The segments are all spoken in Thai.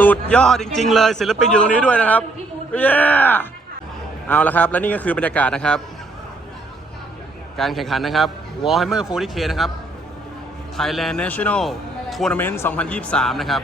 สุดยอดจริง ๆ เลยศิลปินอยู่ตรงนี้ด้วยนะครับเย้เอาละครับ และนี่ก็คือบรรยากาศนะครับ การแข่งขันนะครับ Warhammer 40K นะครับ Thailand National Tournament 2023 นะครับ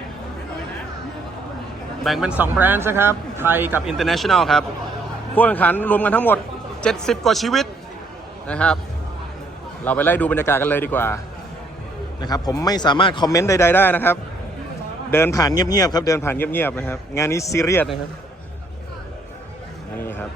แบ่งเป็น 2 แบรนด์นะครับ ไทยกับ International ครับผู้แข่งขันรวมกันทั้งหมด 70 กว่าชีวิตนะครับ เราไปไล่ดูบรรยากาศกันเลยดีกว่านะครับ ผมไม่สามารถคอมเมนต์ใดๆได้นะครับ เดินผ่านเงียบๆครับ เดินผ่านเงียบๆนะครับ งานนี้ซีเรียสนะครับ นี่ครับ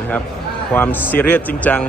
นะครับ ความซีเรียสจริงจัง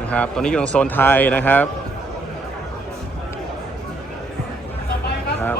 นะครับ ตอนนี้อยู่ตรงโซนไทยนะครับครับ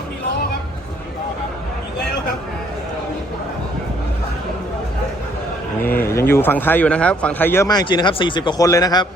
นี่ยังอยู่ฝั่งไทยอยู่นะครับ ฝั่งไทยเยอะมากจริงนะครับ 40 กว่าคนเลยนะครับ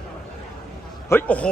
ฮ้ย โอ้โห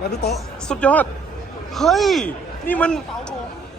มาดูโต๊ะสุดยอด เฮ้ย นี่มัน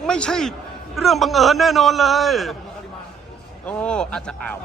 ไม่ใช่เรื่องบังเอิญแน่นอนเลยโอ้ อาจจะอ้าว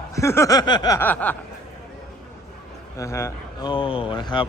นะฮะ โอ้ นะครับ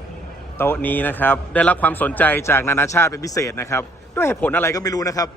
โต๊ะนี้นะครับ ได้รับความสนใจจากนานาชาติเป็นพิเศษนะครับ ด้วยเหตุผลอะไรก็ไม่รู้นะครับ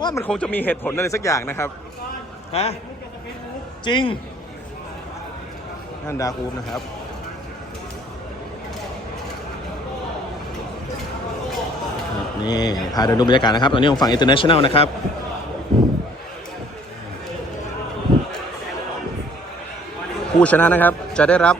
ว่ามันคงจะมีเหตุผลอะไรสักอย่างนะครับ ฮะ จริง นั่นดาร์กอูฟนะครับ นี่พาเดินดูบรรยากาศนะครับ ตอนนี้ของฝั่ง international นะครับผู้ชนะนะครับจะได้รับ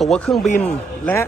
ตั๋วเครื่องบินและ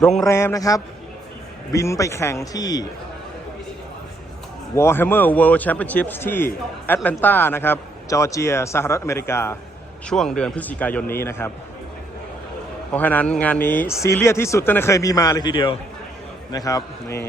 โรงแรมนะครับ บินไปแข่งที่ Warhammer World Championships ที่แอตแลนตานะครับจอร์เจียสหรัฐอเมริกาช่วงเดือนพฤศจิกายนนี้นะครับ เพราะฉะนั้นงานนี้ซีเรียสที่สุดตั้งแต่เคยมีมาเลยทีเดียว นะครับนี่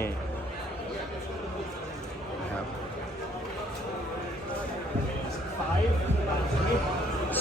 นะครับ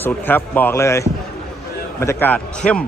สุดครับบอกเลยบรรยากาศเข้ม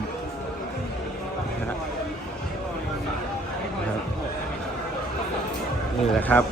นี่แหละครับ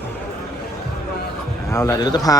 เอาละเดี๋ยวเราจะพา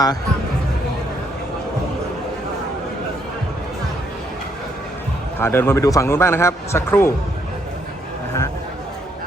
พาเดินมาไปดูฝั่งนู้นบ้างนะครับ สักครู่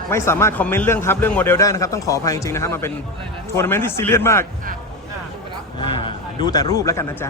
ไม่สามารถคอมเมนต์เรื่องทับเรื่องโมเดลได้นะครับ ต้องขออภัยจริงๆนะครับมันเป็นทัวร์นาเมนต์ที่ซีเรียสมากอ่าดูแต่รูปแล้วกันนะจ๊ะ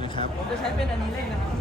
นี่ครับผมจะใช้เป็นอันนี้เล่นนะครับ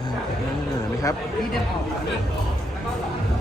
อ่านี่ครับนี่เดินออกอันนี้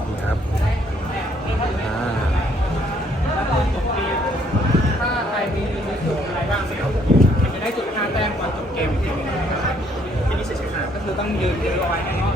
นี่ครับอ่าถ้าใครมีมีจุดอะไรบ้างเนี่ยมันจะได้จุด5แต้มก่อนจบเกมอีกทีหนึงนะครับทีนี้เฉยๆก็คือต้องยืนยืนรอไว้ให้เนาะ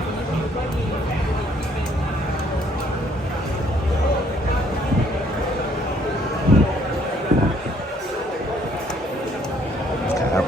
ครับ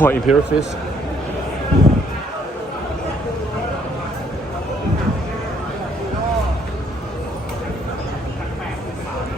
โอ้โห Imperial Fish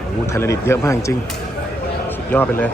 โอ้โหไทยลนด์เยอะมากจริง สุดยอดไปเลย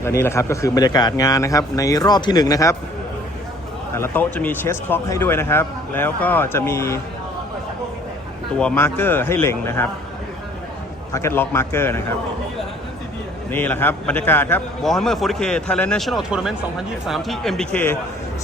และนี่แหละครับก็คือบรรยากาศงานนะครับ ในรอบที่หนึ่งนะครับ แต่ละโต๊ะจะมีเชสคล็อกให้ด้วยนะครับ แล้วก็จะมีตัวมาร์เกอร์ให้เล็งนะครับ Target Lock Marker นะครับ นี่แหละครับ บรรยากาศครับ Warhammer 40K Thailand National Tournament 2023 ที่ MBK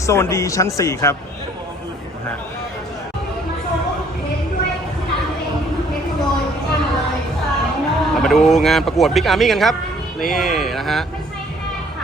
โซนดีชั้น 4 ครับนะฮะเรามาดูงานประกวด Big Army กันครับ นี่นะฮะ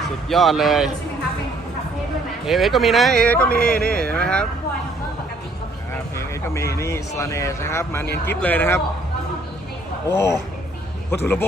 สุดยอดเลย เอเอก็มีนะ เอเอก็มี นี่นไหมครับเอเอก็มีนี่สลาเนสนะครับ มาเนียนกิฟเลยนะครับ โอ้โคทูลโบ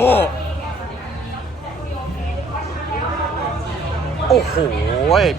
โอ้โห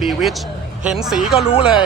บีวิชเห็นสีก็รู้เลย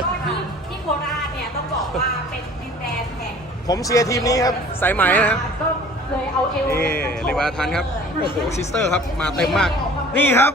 ที่โคราชเนี่ยต้องบอกว่าเป็นดินแดนแห่งผมเชียร์ทีมนี้ครับ สายไหมนะครับก็เลยเอาเอวนี่เรวาทันครับ โอ้โหซิสเตอร์ครับ มาเต็มมาก นี่ครับ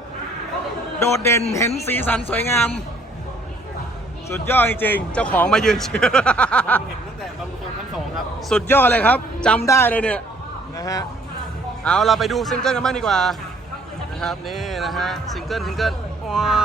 โดดเด่นเห็นสีสันสวยงาม สุดยอดจริงๆเจ้าของมายืนเชียร์เห็นตั้งแต่บางคนชั้นสองครับ สุดยอดเลยครับจำได้เลยเนี่ยนะฮะเอาเราไปดูซิงเกิลกันบ้างดีกว่านะครับนี่นะฮะซิงเกิลซิงเกิล ว้า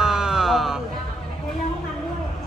ว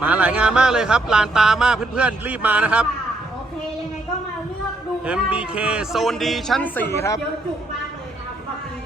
มาหลายงานมากเลยครับ ลานตามากเพื่อนๆ รีบมานะครับ โอเคยังไงก็มาเลือกดู MBK โซนดีชั้น 4 ครับเยอะจุกมากเลยนะครับขอบคุณ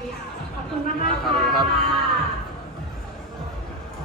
ขอบคุณมากมากๆขอบคุณครับ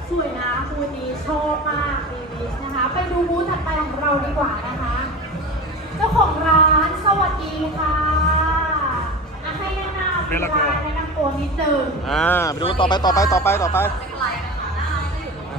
สวยนะคูนี้ชอบมากดีวิสนะคะ ไปดูบูธถัดไปของเราดีกว่านะคะค่ะอะให้แนะนำเบลลาโกแนะนำตัวนิดนึงอ่าไปดูต่อไปต่อไปต่อไปต่อไปนะ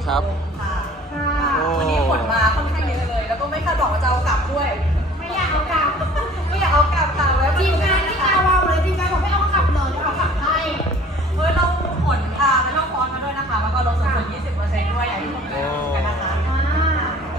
ครับ ค่ะโอ้ วันนี้ผลมาค่อนข้างเยอะเลย แล้วก็ไม่คาดหวังว่าจะเอากลับด้วย ไม่อยากเอากลับไม่อยากเอากลับค่ะแล้วทีมงานที่กาวาวเลยทีมงานบอกไม่เอากลับเลยเอากลับให้เฮ้ยเราผลอ่าเป็นต้องฟอนต์มาด้วยนะคะ แล้วก็ลดส่วนลด20%ด้วยอย่างที่ผมบอกกันนะคะ อ่า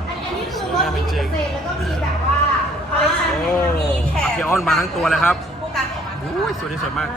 อันอันนี้คือลด20%แล้วก็มีแบบว่าคอลเลคชันโอ้ให้แถมเคียออนมาทั้งตัวเลยครับผู้การของมันอุ้ยสวยดีสวยมาก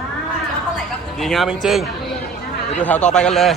แล้วเท่าไหร่ก็คือ ดีงามจริงๆไปดูแถวต่อไปกันเลย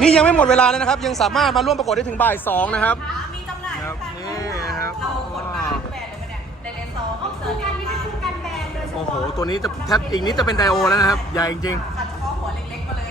นี่ยังไม่หมดเวลาเลยนะครับ ยังสามารถมาร่วมประกวดได้ถึงบ่ายสองนะครับ มีจำหน่ายครับด้วยกันนี่นะครับ เราผลมาทุกแบบเลยปะเนี่ยในเลนส์ซองเอาคู่กันนี่เป็นคู่กันแบรนด์โดยเฉโอ้โหพาะตัวนี้จะแทบอีกนิดจะเป็นไดโอแล้วนะครับ ใหญ่จริงตัดเฉพาะหัวเล็กๆมาเลย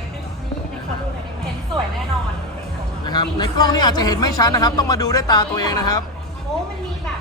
เห็นสวยแน่นอน ๆนะครับ ในกล้องนี่อาจจะเห็นไม่ชัดนะครับ ต้องมาดูด้วยตาตัวเองนะครับ โอ้มันมีแบบ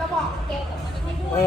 กระบอกเก็บให้ด้วยโอ้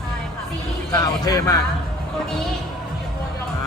ใช่ค่ะ สีข่าวเท่มาก ตัวนี้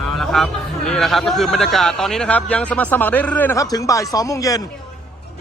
เอาละครับนี่แหละครับก็คือบรรยากาศตอนนี้นะครับ ยังสมัครสมัครได้เรื่อยๆนะครับถึงบ่าย2โมงเย็น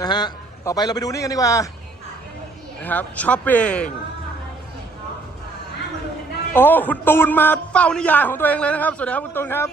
นะฮะต่อไปเราไปดูนี่กันดีกว่านะครับช้อปปิ้งโอ้คุณตูนมาเฝ้านิยายของตัวเองเลยนะครับ สวัสดีครับคุณตูนครับ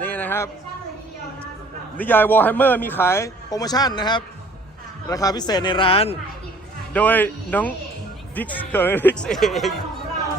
นี่นะครับ นิยายวอ r h แฮมเมอร์มีขายโปรโมชั่นนะครับ ราคาพิเศษในร้าน โดยน้องดิกเกิร์ดิกเอง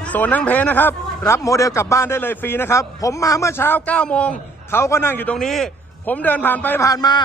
โซนนั่งเพลนะครับ รับโมเดลกลับบ้านได้เลยฟรีนะครับ ผมมาเมื่อเช้า9โมงเขาก็นั่งอยู่ตรงนี้ ผมเดินผ่านไปผ่านมา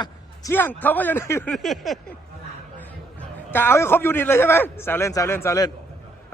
เที่ยงเขาก็ยังอยู่นี่กะเอาให้ครบยูนิตเลยใช่ไหมแซวเล่นแซวเล่นแซวเล่น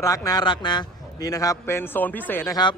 รักนะรักนะ นี่นะครับ เป็นโซนพิเศษนะครับ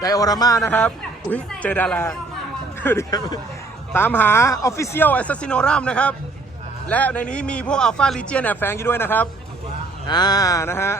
ไดโอรามานะครับ อุ้ยเจอดารา ตามหา Official Assassinorum นะครับ และในนี้มีพวก Alpha Legion แอบแฝงอยู่ด้วยนะครับ อ่า นะฮะ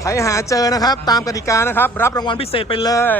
ใครหาเจอนะครับ ตามกติกานะครับ รับรางวัลพิเศษไปเลย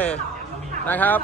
นะครับ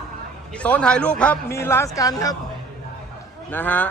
โซนถ่ายรูปครับมีร้านกันครับนะฮะ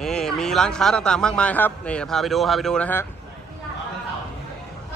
นี่มีร้านค้าต่างๆ มากมายครับนี่พาไปดูพาไปดูนะฮะ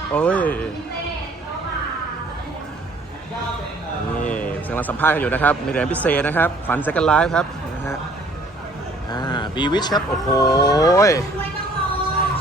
โอ้ยนี่กำลังสัมภาษณ์กันอยู่นะครับมีเหรียญพิเศษนะครับฝันเซ็กันไลฟ์ครับนะฮะอ่าบีวิชครับ โอ้โห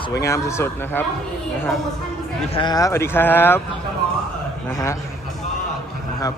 สวยงามสุดๆนะครับนะฮะสวัสดีครับสวัสดีครับนะฮะนะครับ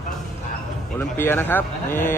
โอลิมเปียนะครับนี่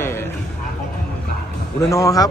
อุลนอครับ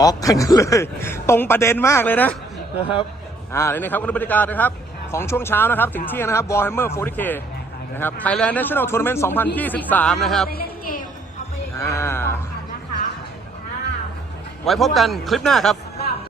ออกทั้งนั้นเลย ตรงประเด็นมากเลยนะนะครับอ่าเดี๋ยวนี้ครับก็ดูบรรยากาศนะครับ ของช่วงเช้านะครับ ถึงเที่ยงนะครับ Warhammer 40K นะครับ Thailand National Tournament 2023 นะครับไปเล่นเกมเอาไปอ่านะคะอ่าไว้พบกันคลิปหน้าครับเรา